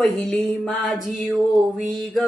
पहिली माझी ओवी ग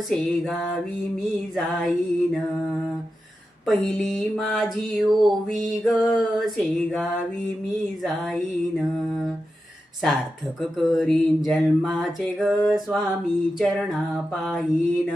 शेगावी मी जाईन. पहिली माझी ओवी ग शेगावी मी जाईन. सार्थक करीन जन्माचे ग स्वामी चरणा पायीन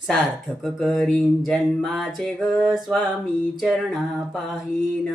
सार्थक करीन जन्माचे ग स्वामी चरणा पाहीन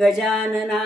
गजानना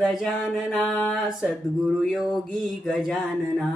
गजानना सद्गुरु योगी गजानना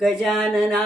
गजानना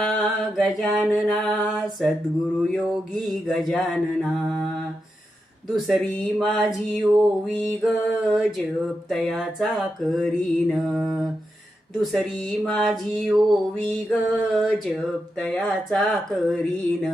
गजानना सद्गुरु योगी गजानना। दुसरी माझी ओवी ग जपतयाचा करीन। दुसरी माझी ओवी ग जपतयाचा करीन।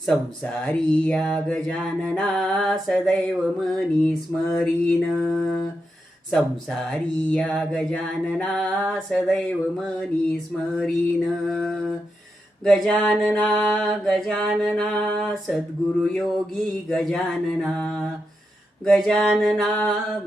संसारी या गजानना सदैव मनी स्मरीन संसारी या गजानना सदैव मनी स्मरीन गजानना गजानना सद्गुरु योगी गजानना। गजानना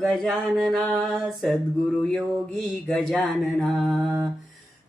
गजानना सद्गुरु योगी गजानना।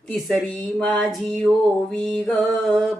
तिसरी माझी ओवी ग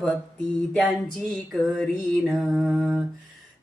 भक्ती त्यांची करीन.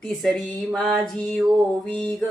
तिसरी माझी ओवी ग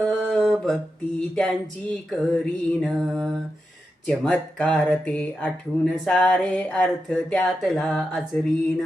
भक्ती त्यांची करीन. चमत्कार ते आठवून सारे अर्थ त्यातला आचरीन.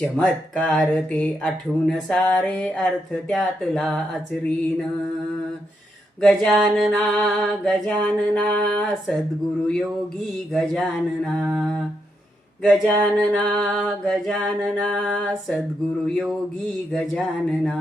चमत्कार ते आठवून सारे अर्थ त्यातला आचरीन. गजानना गजानना सद्गुरु योगी गजानना। गजानना गजानना सद्गुरु योगी गजानना।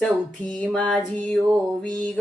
चौथी माझी ओवी ग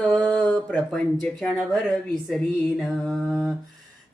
प्रपंच क्षणभर विसरीन।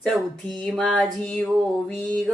चौथी माझी ओवी ग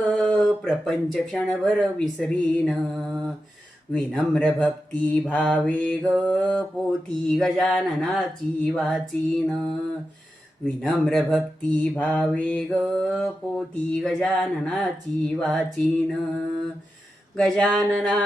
प्रपंच क्षणभर विसरीन। विनम्र भक्ती भावे ग पोथी गजाननाची वाचीन. विनम्र भक्ती भावे ग पोथी गजाननाची वाचीन. गजानना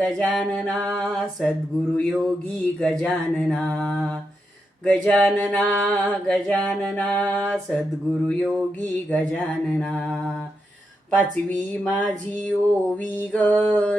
गजानना सद्गुरु योगी गजानना. गजानना गजानना सद्गुरु योगी गजानना. पाचवी माझी ओवी ग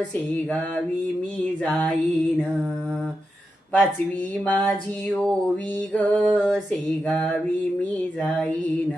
शेगावी मी जाईन. पाचवी माझी ओवी ग शेगावी मी जाईन.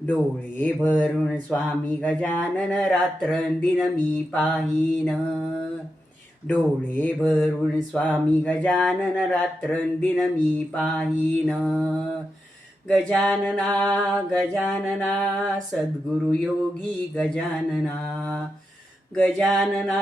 डोळे भरून स्वामी गजानन रात्रंदिन मी पाहीन. डोळे भरून स्वामी गजानन रात्रंदिन मी पाहीन. गजानना गजानना सद्गुरु योगी गजानना गजानना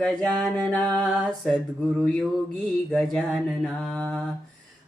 गजानना सद्गुरु योगी गजानना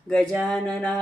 गजानना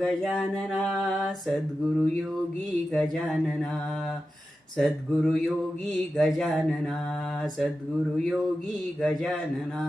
गजानना सद्गुरु योगी गजानना सद्गुरु योगी गजानना सद्गुरु योगी गजानना।